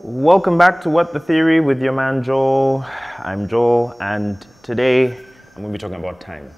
Welcome back to What the Theory with your man Joel. I'm Joel, and today I'm going to be talking about time.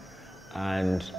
And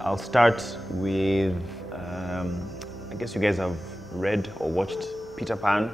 I'll start with um, I guess you guys have read or watched Peter Pan.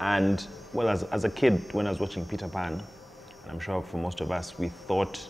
And well, as, as a kid, when I was watching Peter Pan, and I'm sure for most of us, we thought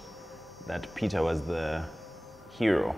that Peter was the hero.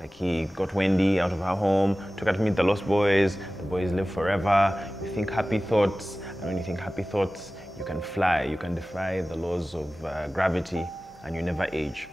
Like he got Wendy out of her home, took her to meet the Lost Boys, the boys live forever. You think happy thoughts, and when you think happy thoughts, you can fly, you can defy the laws of uh, gravity, and you never age.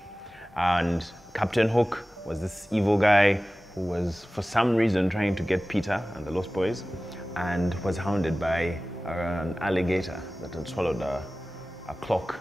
And Captain Hook was this evil guy who was, for some reason, trying to get Peter and the Lost Boys, and was hounded by an alligator that had swallowed a, a clock,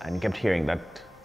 and he kept hearing that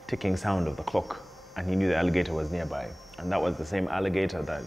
ticking sound of the clock, and he knew the alligator was nearby. And that was the same alligator that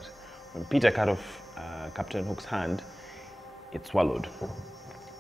when Peter cut off uh, Captain Hook's hand, it swallowed.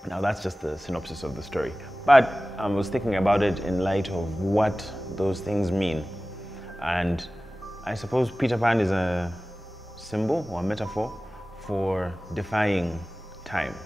Now that's just the synopsis of the story. But I was thinking about it in light of what those things mean. And I suppose Peter Pan is a symbol or a metaphor for defying time,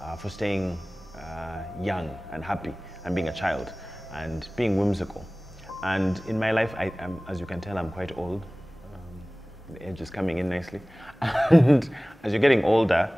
uh, for staying uh, young and happy and being a child and being whimsical. And in my life, I, as you can tell, I'm quite old the age is coming in nicely. And as you're getting older,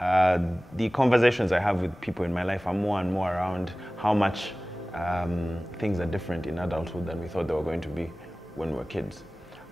uh, the conversations I have with people in my life are more and more around how much um, things are different in adulthood than we thought they were going to be when we were kids.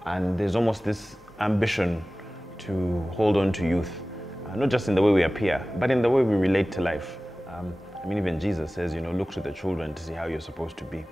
And there's almost this ambition to hold on to youth, uh, not just in the way we appear, but in the way we relate to life. Um, I mean, even Jesus says, you know, look to the children to see how you're supposed to be.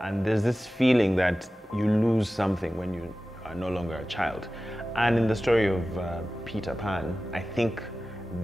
And there's this feeling that you lose something when you are no longer a child. And in the story of uh, Peter Pan, I think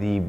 the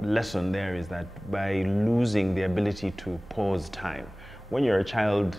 lesson there is that by losing the ability to pause time, when you're a child,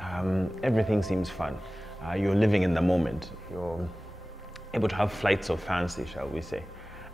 um, everything seems fun. Uh, you're living in the moment. You're able to have flights of fancy, shall we say.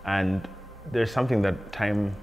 And there's something that time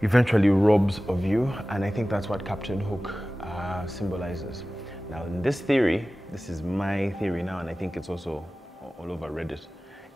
eventually robs of you, and I think that's what Captain Hook uh, symbolizes. Now, in this theory, this is my theory now, and I think it's also all over Reddit,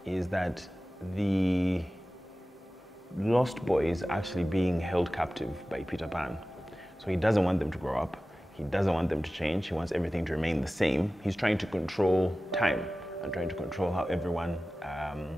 is that the Lost Boy is actually being held captive by Peter Pan. So he doesn't want them to grow up. He doesn't want them to change. He wants everything to remain the same. He's trying to control time and trying to control how everyone um,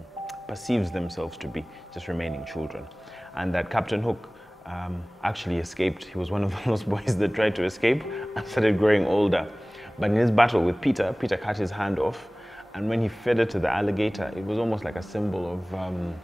perceives themselves to be, just remaining children. And that Captain Hook um, actually escaped. He was one of those boys that tried to escape and started growing older. But in his battle with Peter, Peter cut his hand off. And when he fed it to the alligator, it was almost like a symbol of um,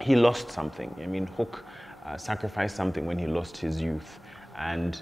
he lost something. I mean, Hook uh, sacrificed something when he lost his youth. And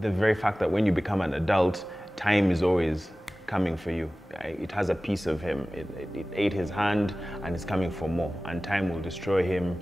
the very fact that when you become an adult, time is always coming for you. It has a piece of him. It, it, it ate his hand and it's coming for more. And time will destroy him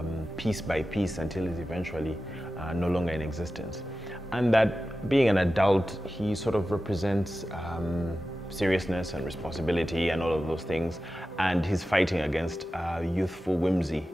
um, piece by piece until he's eventually uh, no longer in existence. And that being an adult, he sort of represents um, seriousness and responsibility and all of those things. And he's fighting against uh, youthful whimsy.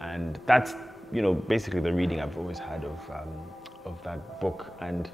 And that's, you know, basically the reading I've always had of, um, of that book. And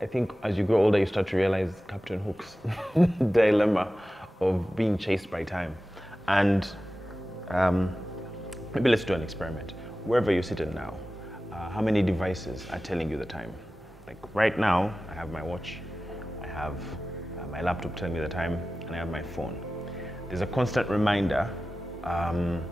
I think as you grow older, you start to realize Captain Hook's dilemma of being chased by time. And um, Maybe let's do an experiment. Wherever you're sitting now, uh, how many devices are telling you the time? Like right now, I have my watch, I have uh, my laptop telling me the time, and I have my phone. There's a constant reminder um,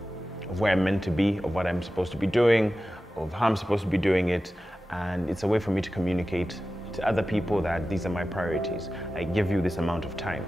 of where I'm meant to be, of what I'm supposed to be doing, of how I'm supposed to be doing it, and it's a way for me to communicate to other people that these are my priorities. I give you this amount of time.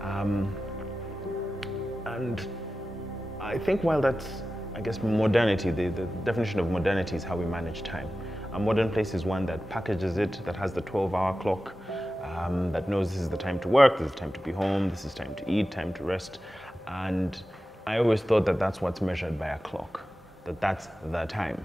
Um, and I think while that's I guess modernity, the, the definition of modernity is how we manage time. A modern place is one that packages it, that has the 12 hour clock, um, that knows this is the time to work, this is the time to be home, this is time to eat, time to rest. And I always thought that that's what's measured by a clock, that that's the time.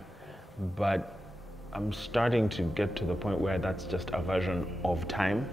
But I'm starting to get to the point where that's just a version of time.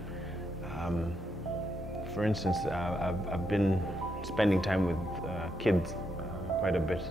Um, for instance, uh, I've, I've, been spending time with uh, kids uh, quite a bit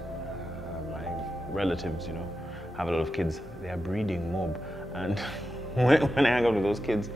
relatives, you know, have a lot of kids, they are breeding mob. And when, when I hang out with those kids,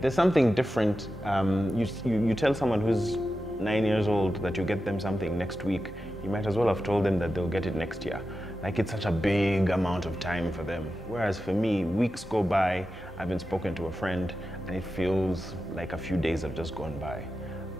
there's something different. Um, you, you, you tell someone who's nine years old that you get them something next week, you might as well have told them that they'll get it next year. like it's such a big amount of time for them. Whereas for me, weeks go by, I haven't spoken to a friend, and it feels like a few days have just gone by.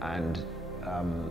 And um,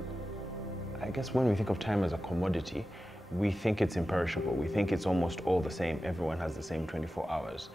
I guess when we think of time as a commodity, we think it's imperishable. We think it's almost all the same. Everyone has the same 24 hours.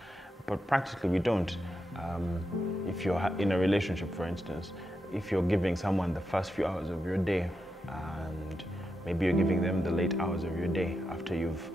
But practically, we don't. Um, if you're in a relationship, for instance, if you're giving someone the first few hours of your day and maybe you're giving them the late hours of your day after you've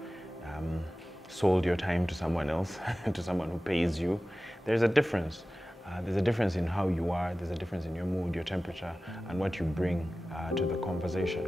um, sold your time to someone else, to someone who pays you, there's a difference. Uh, there's a difference in how you are, there's a difference in your mood, your temperature, and what you bring uh, to the conversation.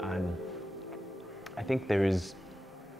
And I think there is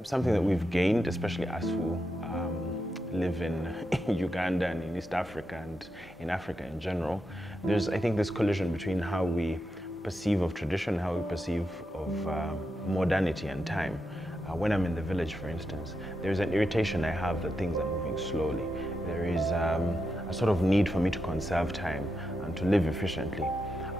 something that we've gained, especially us who um, live in Uganda and in East Africa and in Africa in general. There's, I think, this collision between how we perceive of tradition, how we perceive of uh, modernity and time. Uh, when I'm in the village, for instance, there's an irritation I have that things are moving slowly. There is um, a sort of need for me to conserve time and to live efficiently.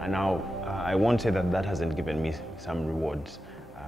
And now, uh, I won't say that that hasn't given me some rewards.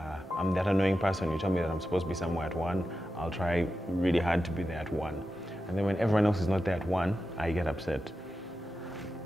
Uh, I'm that annoying person, you tell me that I'm supposed to be somewhere at one, I'll try really hard to be there at one. And then when everyone else is not there at one, I get upset.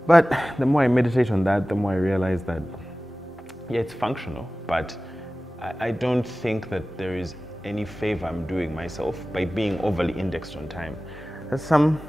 But the more I meditate on that, the more I realize that, yeah, it's functional, but I, I don't think that there is any favor I'm doing myself by being overly indexed on time. Some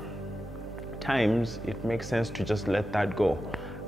times it makes sense to just let that go.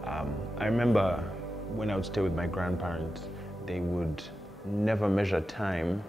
Um, I remember when I would stay with my grandparents, they would never measure time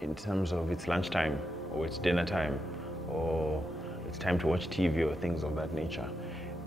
in terms of it's lunchtime or it's dinner time or it's time to watch TV or things of that nature.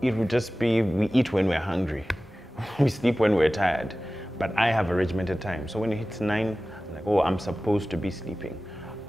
It would just be we eat when we're hungry, we sleep when we're tired. But I have a regimented time. So when it hits nine, I'm like, oh, I'm supposed to be sleeping.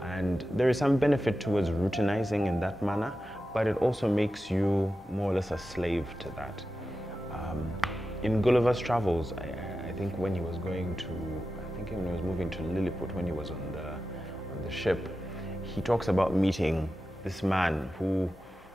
And there is some benefit towards routinizing in that manner, but it also makes you more or less a slave to that. Um, in Gulliver's Travels, I, I, think when he was going to, When he was moving to Lilliput, when he was on the, on the ship, he talks about meeting this man who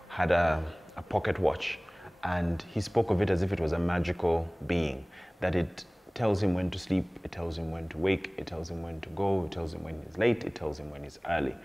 had a, a pocket watch and he spoke of it as if it was a magical being, that it tells him when to sleep, it tells him when to wake, it tells him when to go, it tells him when he's late, it tells him when he's early.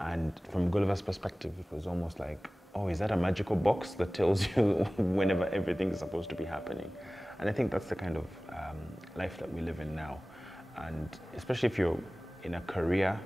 And from Gulliver's perspective, it was almost like, oh, is that a magical box that tells you whenever everything is supposed to be happening? And I think that's the kind of um, life that we live in now. And especially if you're in a career,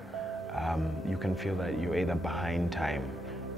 um, you can feel that you're either behind time,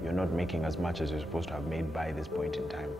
you're not making as much as you're supposed to have made by this point in time.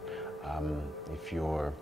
Um, if you're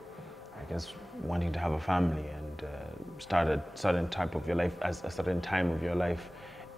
I guess, wanting to have a family and uh, start a certain type of your life, as a certain time of your life,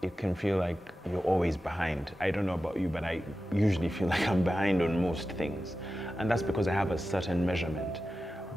it can feel like you're always behind. I don't know about you, but I usually feel like I'm behind on most things. And that's because I have a certain measurement.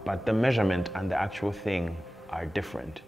But the measurement and the actual thing are different.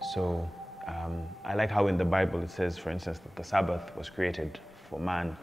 So um, I like how in the Bible it says, for instance, that the Sabbath was created for man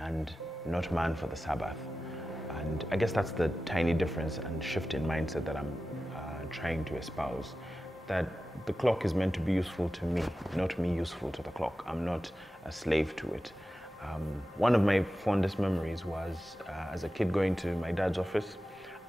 and not man for the Sabbath. And I guess that's the tiny difference and shift in mindset that I'm uh, trying to espouse. That the clock is meant to be useful to me, not me useful to the clock. I'm not a slave to it. Um, one of my fondest memories was uh, as a kid going to my dad's office,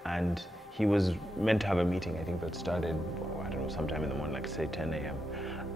and he was meant to have a meeting, I think that started, oh, I don't know, sometime in the morning, like say 10 a.m.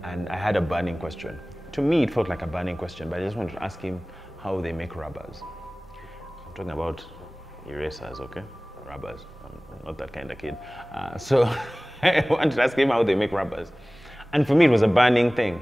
And I had a burning question. To me, it felt like a burning question, but I just wanted to ask him how they make rubbers. I'm talking about erasers, okay? Rubbers. I'm not that kind of kid. Uh, so I wanted to ask him how they make rubbers. And for me, it was a burning thing.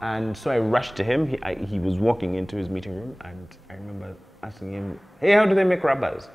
And so I rushed to him. He, I, he was walking into his meeting room, and I remember asking him, Hey, how do they make rubbers?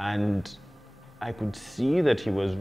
And I could see that he was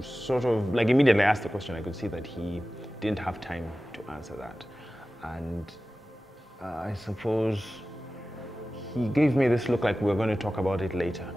sort of, like, immediately asked the question, I could see that he didn't have time to answer that. And uh, I suppose he gave me this look like we are going to talk about it later.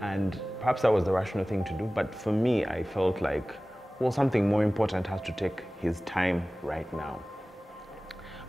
And perhaps that was the rational thing to do, but for me, I felt like, well, something more important has to take his time right now.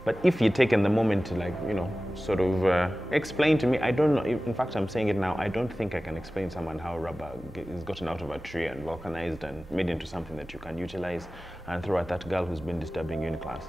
But if you'd taken the moment to like, you know, sort of uh, explain to me, I don't know, in fact, I'm saying it now, I don't think I can explain to someone how rubber is gotten out of a tree and vulcanized and made into something that you can utilize and throw at that girl who's been disturbing you in class.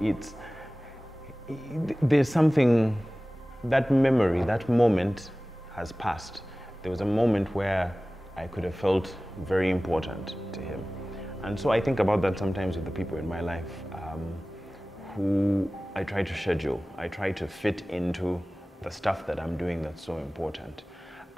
It's, there's something that memory, that moment has passed. There was a moment where I could have felt very important to him. And so I think about that sometimes with the people in my life um, who I try to schedule. I try to fit into the stuff that I'm doing that's so important.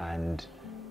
And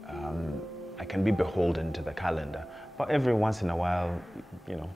um, I can be beholden to the calendar. But every once in a while, you know,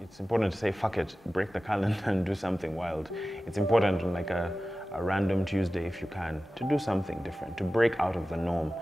it's important to say, fuck it, break the calendar and do something wild. It's important on like a, a random Tuesday, if you can, to do something different, to break out of the norm.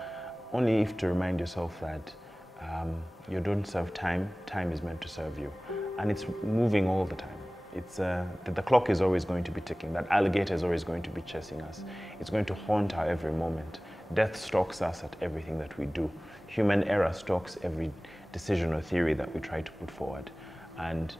Only if to remind yourself that um, you don't serve time, time is meant to serve you. And it's moving all the time. It's, uh, the, the clock is always going to be ticking. That alligator is always going to be chasing us. It's going to haunt our every moment. Death stalks us at everything that we do. Human error stalks every decision or theory that we try to put forward. And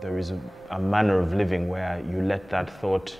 there is a, a manner of living where you let that thought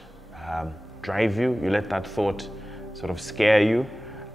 um, drive you, you let that thought sort of scare you.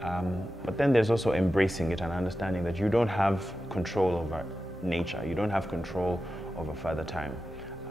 Um, but then there's also embracing it and understanding that you don't have control over nature, you don't have control over further time.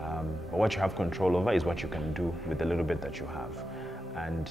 Um, but what you have control over is what you can do with the little bit that you have. And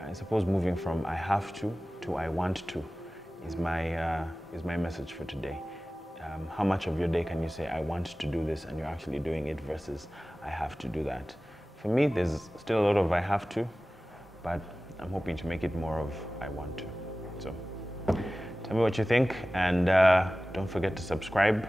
I suppose moving from I have to to I want to is my, uh, is my message for today. Um, how much of your day can you say, I want to do this, and you're actually doing it versus I have to do that? For me, there's still a lot of I have to, but I'm hoping to make it more of I want to. So tell me what you think, and uh, don't forget to subscribe.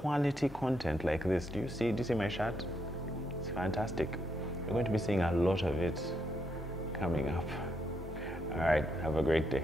Quality content like this. Do you see? Do you see my shirt? It's fantastic. You're going to be seeing a lot of it coming up. All right. Have a great day.